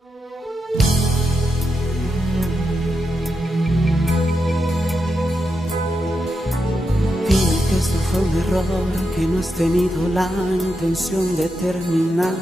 Dime que esto fue un error, que no has tenido la intención de terminar.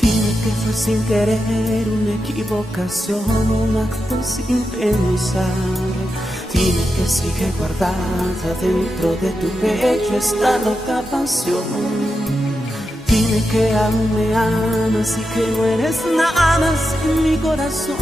Dime que fue sin querer, una equivocación, un acto sin pensar. Dime que sigue guardada dentro de tu pecho esta loca pasión. Dime que aún me amas y que no eres nada sin mi corazón.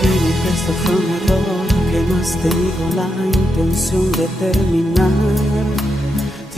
Dime que esto fue un error, que no has tenido la intención de terminar.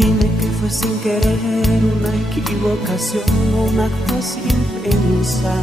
Dime que fue sin querer, una equivocación, un acto sin pensar.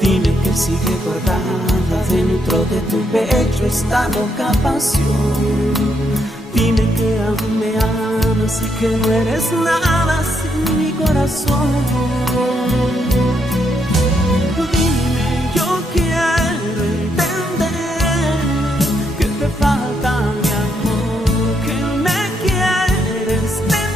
Dime que sigue guardada dentro de tu pecho esta loca pasión. Dime que aún me amas y que no eres nada sin mi corazón.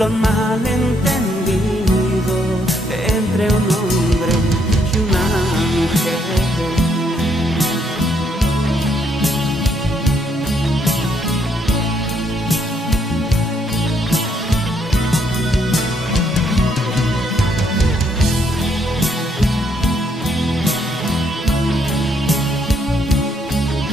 Solo un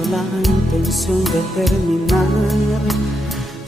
la intención de terminar.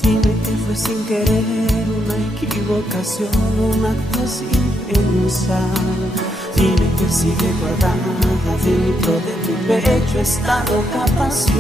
Dime que fue sin querer, una equivocación, un acto sin pensar. Dime que sigue guardada dentro de tu pecho esta loca pasión.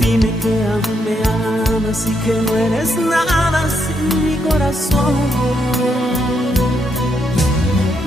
Dime que aún me amas y que no eres nada sin mi corazón.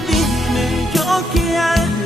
Dime, yo entender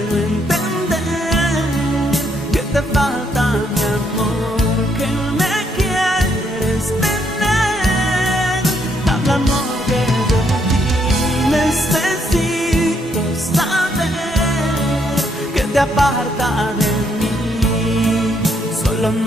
aparta de mí. Solo un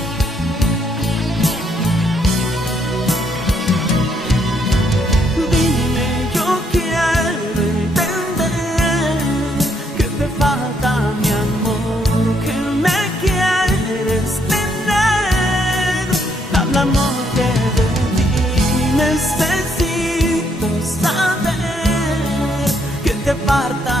amor que de ti necesito saber que te aparta de mí.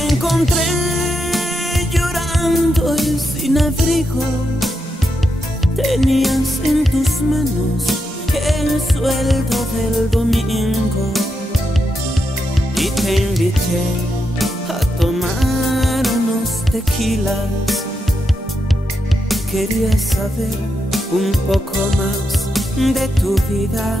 Un poco más de tu vida.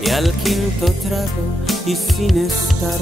Y al quinto trago y sin estar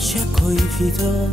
ya cohibido,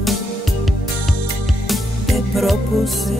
te propuse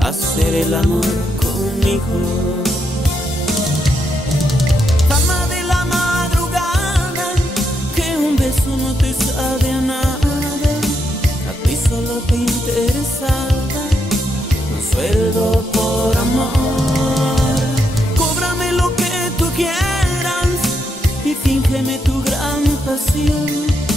hacer el amor conmigo.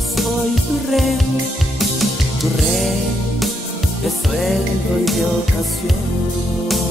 Soy tu rey, tu rey de sueldo y de ocasión.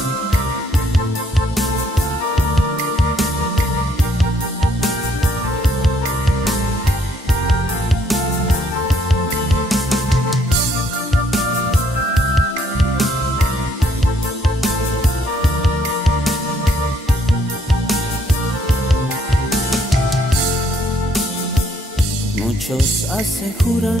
Aseguran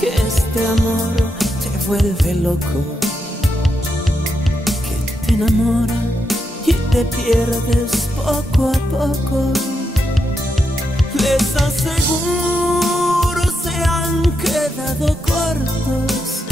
que este amor te vuelve loco, que te enamora y te pierdes poco a poco. Les aseguro se han quedado cortos,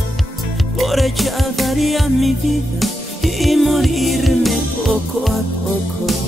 por ella daría mi vida y morirme poco a poco.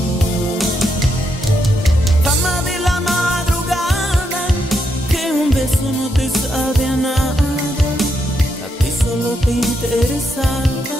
Te interesaba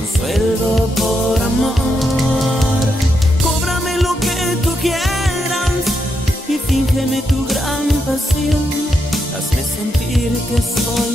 un sueldo por amor. Cóbrame lo que tú quieras y fíngeme tu gran pasión. Hazme sentir que soy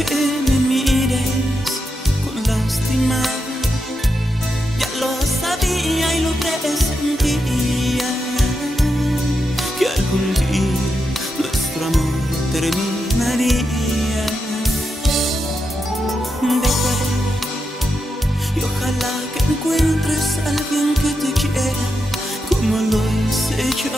in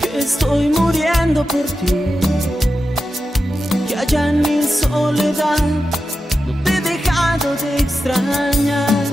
que estoy muriendo por ti, que allá en mi soledad no te he dejado de extrañar.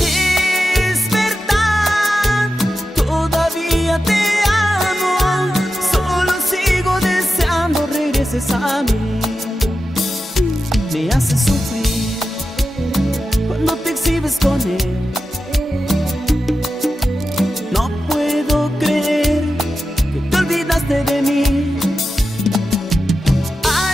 Es verdad, todavía te amo, solo sigo deseando regreses a mí.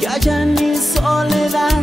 que haya en mi soledad,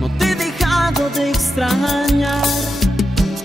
no te he dejado de extrañar.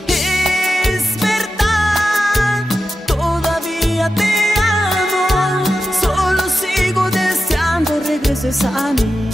Es verdad, todavía te amo, solo sigo deseando regreses a mí.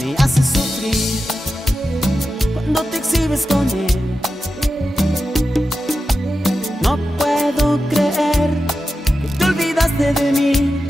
Me haces sufrir cuando te exhibes con él. No puedo creer que te olvidaste de mí.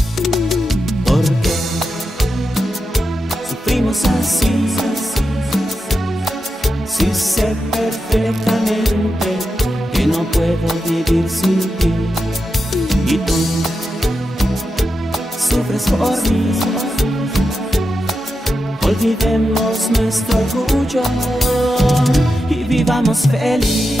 feliz.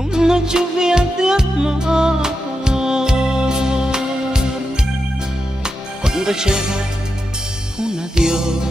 Una lluvia de amor. Cuando llega un adiós,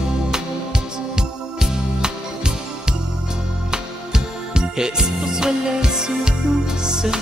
esto suele suceder,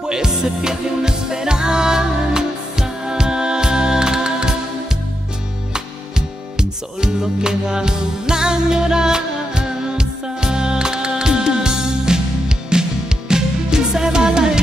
pues se pierde una esperanza, solo queda una añoranza. Se va la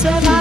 se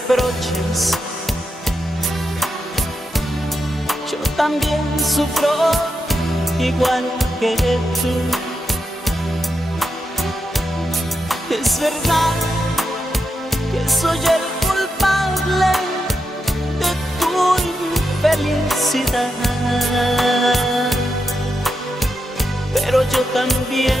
Pero yo también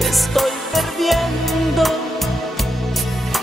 estoy perdiendo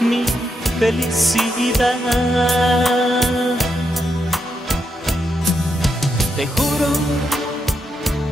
mi felicidad. Te juro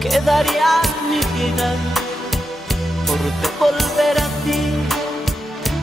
que daría mi vida por devolver a ti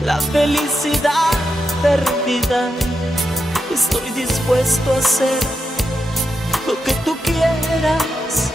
la felicidad perdida. Estoy dispuesto a hacer lo que tú quieras,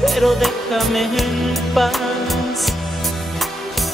pero déjame en paz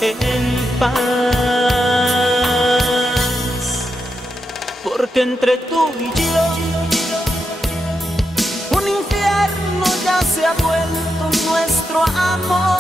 en paz. Porque entre tú y yo, un infierno ya se ha vuelto nuestro amor.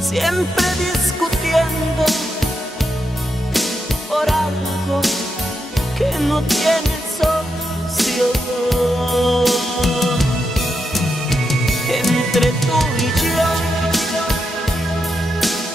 Siempre discutiendo no tiene solución entre tú y yo.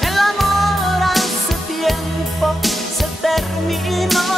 El amor hace tiempo se terminó.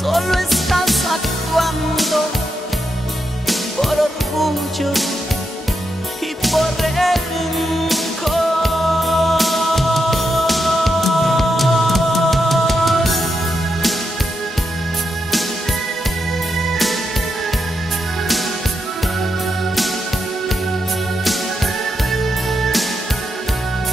Solo estás actuando por orgullo y por rencor.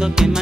Llenado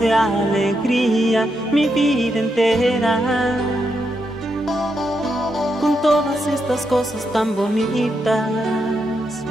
de alegría mi vida entera. Con todas estas cosas tan bonitas,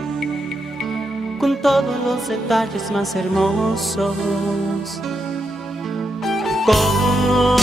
con todos los detalles más hermosos, con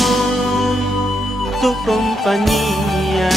tu compañía.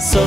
Soy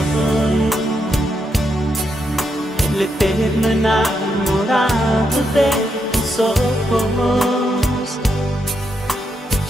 el eterno enamorado de mis ojos,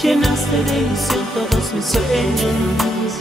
llenaste de ilusión todos mis sueños,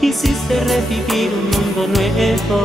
hiciste revivir un mundo nuevo.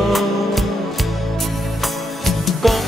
Con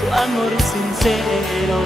tu amor sincero.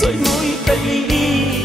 rồi môi tay đi.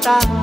está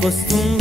Tú